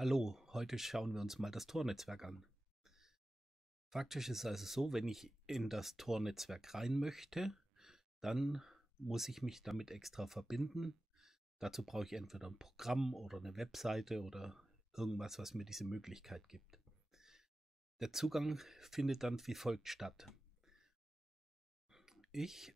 Hallo, heute schauen wir uns mal das Tor-Netzwerk an. Faktisch ist es also so, wenn ich in das Tor-Netzwerk rein möchte, dann muss ich mich damit extra verbinden. Dazu brauche ich entweder ein Programm oder eine Webseite oder irgendwas, was mir diese Möglichkeit gibt. Der Zugang findet dann wie folgt statt. Ich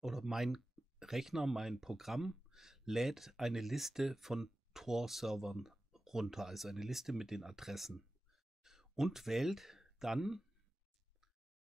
oder mein Rechner, mein Programm lädt eine Liste von Tor-Servern runter, also eine Liste mit den Adressen und wählt dann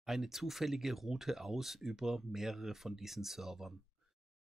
eine zufällige Route aus über mehrere von diesen Servern.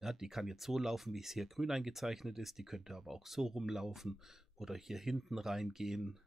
Ja, die kann jetzt so laufen, wie es hier grün eingezeichnet ist, die könnte aber auch so rumlaufen oder hier hinten reingehen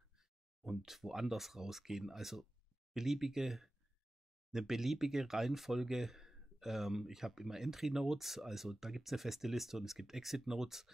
und woanders rausgehen. Also beliebige, eine beliebige Reihenfolge. Ähm, ich habe immer Entry Nodes, also da gibt es eine feste Liste und es gibt Exit Nodes.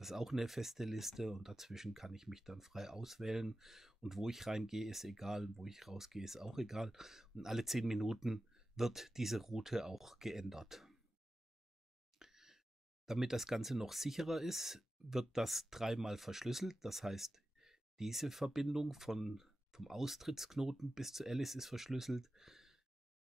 Das ist auch eine feste Liste und dazwischen kann ich mich dann frei auswählen. Und wo ich reingehe, ist egal. Wo ich rausgehe, ist auch egal. Und alle zehn Minuten wird diese Route auch geändert. Damit das Ganze noch sicherer ist, wird das dreimal verschlüsselt. Das heißt, diese Verbindung von, vom Austrittsknoten bis zu Alice ist verschlüsselt.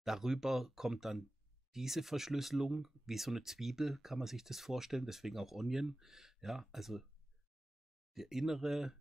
Darüber kommt dann diese Verschlüsselung, wie so eine Zwiebel kann man sich das vorstellen, deswegen auch Onion. Ja, also der innere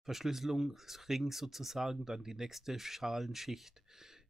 Verschlüsselungsring sozusagen, dann die nächste Schalenschicht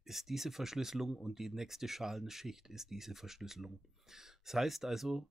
ist diese Verschlüsselung und die nächste Schalenschicht ist diese Verschlüsselung. Das heißt also,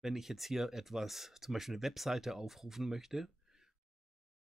wenn ich jetzt hier etwas, zum Beispiel eine Webseite aufrufen möchte,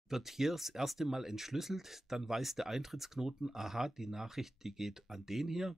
wird hier das erste Mal entschlüsselt, dann weiß der Eintrittsknoten, aha, die Nachricht, die geht an den hier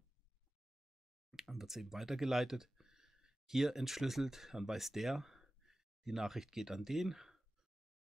dann wird es eben weitergeleitet. Hier entschlüsselt, dann weiß der, die Nachricht geht an den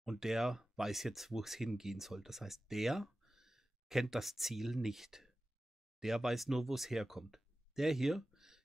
und der weiß jetzt, wo es hingehen soll. Das heißt, der kennt das Ziel nicht. Der weiß nur, wo es herkommt. Der hier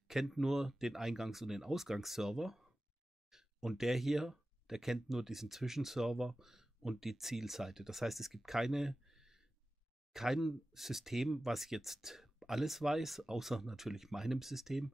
kennt nur den Eingangs- und den Ausgangsserver und der hier, der kennt nur diesen Zwischenserver und die Zielseite. Das heißt, es gibt keine, kein System, was jetzt alles weiß, außer natürlich meinem System,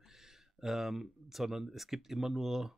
ähm, sondern es gibt immer nur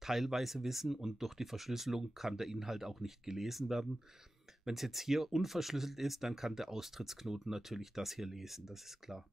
teilweise Wissen und durch die Verschlüsselung kann der Inhalt auch nicht gelesen werden. Wenn es jetzt hier unverschlüsselt ist, dann kann der Austrittsknoten natürlich das hier lesen, das ist klar.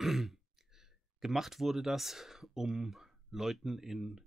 Gemacht wurde das, um Leuten in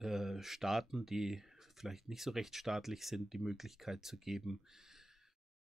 äh, Staaten, die vielleicht nicht so rechtsstaatlich sind, die Möglichkeit zu geben,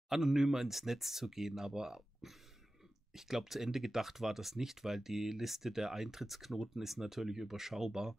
anonymer ins Netz zu gehen, aber ich glaube, zu Ende gedacht war das nicht, weil die Liste der Eintrittsknoten ist natürlich überschaubar.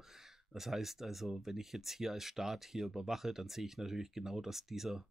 Das heißt also, wenn ich jetzt hier als Staat hier überwache, dann sehe ich natürlich genau, dass dieser,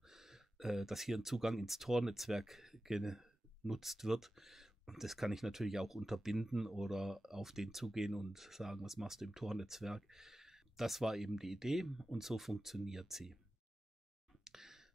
äh, dass hier ein Zugang ins Tor-Netzwerk genutzt wird. Und das kann ich natürlich auch unterbinden oder auf den zugehen und sagen, was machst du im Tor-Netzwerk. Das war eben die Idee und so funktioniert sie.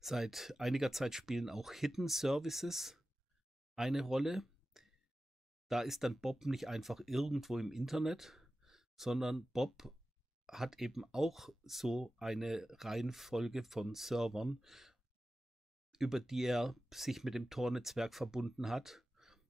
Seit einiger Zeit spielen auch Hidden Services eine Rolle. Da ist dann Bob nicht einfach irgendwo im Internet, sondern Bob hat eben auch so eine Reihenfolge von Servern, über die er sich mit dem Tor-Netzwerk verbunden hat.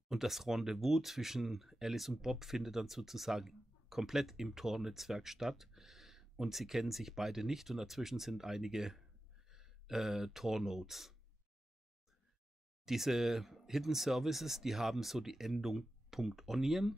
Und das Rendezvous zwischen Alice und Bob findet dann sozusagen komplett im Tor-Netzwerk statt. Und sie kennen sich beide nicht und dazwischen sind einige äh, Tor Nodes. Diese Hidden Services, die haben so die Endung .onion.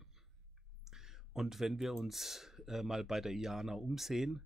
Und wenn wir uns äh, mal bei der IANA umsehen,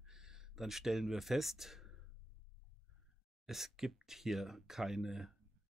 dann stellen wir fest, es gibt hier keine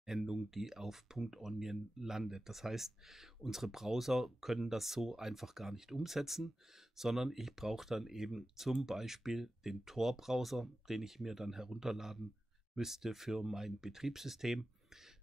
Endung, die auf .onion landet. Das heißt, unsere Browser können das so einfach gar nicht umsetzen, sondern ich brauche dann eben zum Beispiel den Tor-Browser, den ich mir dann herunterladen müsste für mein Betriebssystem.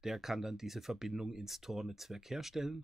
Der kann dann diese Verbindung ins Tor-Netzwerk herstellen.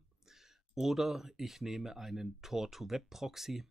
Oder ich nehme einen Tor-to-Web-Proxy.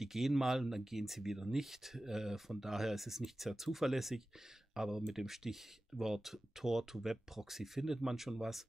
Die gehen mal und dann gehen sie wieder nicht. Äh, von daher ist es nicht sehr zuverlässig. Aber mit dem Stichwort Tor-to-Web-Proxy findet man schon was.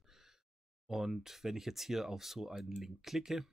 Und wenn ich jetzt hier auf so einen Link klicke,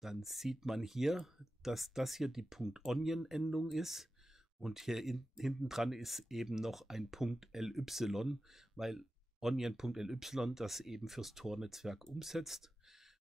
dann sieht man hier, dass das hier die .onion-Endung ist. Und hier in, hinten dran ist eben noch ein Punkt LY, weil Onion.ly das eben fürs Tor-Netzwerk umsetzt.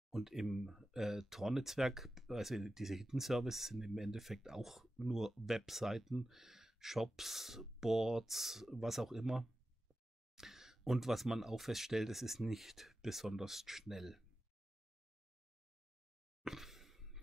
Und im äh, Tor-Netzwerk, also diese Hidden Services sind im Endeffekt auch nur Webseiten, Shops, Boards, was auch immer. Und was man auch feststellt, es ist nicht besonders schnell.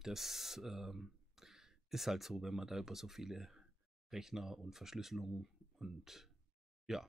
Das ähm, ist halt so, wenn man da über so viele Rechner und Verschlüsselung und ja.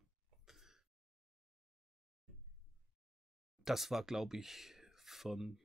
Das war, glaube ich, von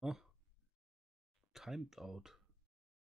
oh, Timed Out.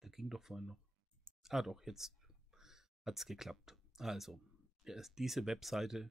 Der ging doch vorhin noch. Ah, doch, jetzt hat es geklappt. Also, diese Webseite,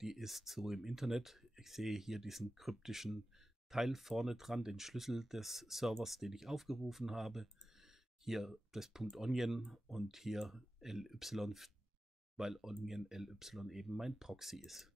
die ist so im Internet. Ich sehe hier diesen kryptischen Teil vorne dran, den Schlüssel des Servers, den ich aufgerufen habe. Hier das Punkt Onion und hier LY, weil Onion LY eben mein Proxy ist.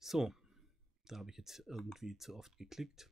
So, da habe ich jetzt irgendwie zu oft geklickt.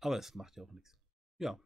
Aber es macht ja auch nichts. Ja,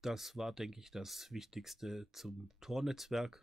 das war, denke ich, das Wichtigste zum Tor-Netzwerk.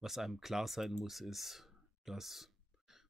Was einem klar sein muss, ist, dass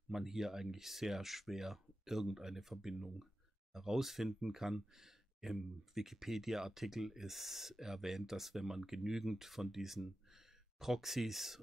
man hier eigentlich sehr schwer irgendeine Verbindung herausfinden kann. Im Wikipedia-Artikel ist erwähnt, dass wenn man genügend von diesen Proxys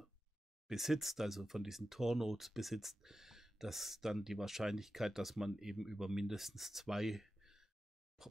besitzt, also von diesen Tor-Nodes besitzt, dass dann die Wahrscheinlichkeit, dass man eben über mindestens zwei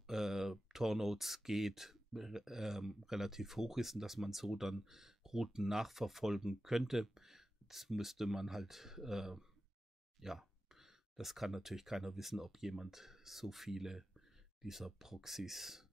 äh, Tor-Nodes geht, äh, relativ hoch ist und dass man so dann Routen nachverfolgen könnte. Das müsste man halt, äh, ja, das kann natürlich keiner wissen, ob jemand so viele dieser Proxys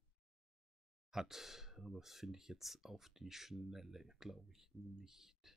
hat. Aber das finde ich jetzt auf die Schnelle, glaube ich, nicht.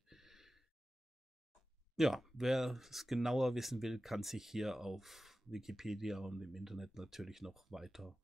Ja, wer es genauer wissen will, kann sich hier auf Wikipedia und im Internet natürlich noch weiter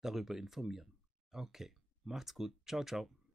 darüber informieren. Okay, macht's gut. Ciao, ciao.